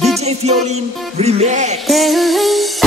DJ Violin Remix.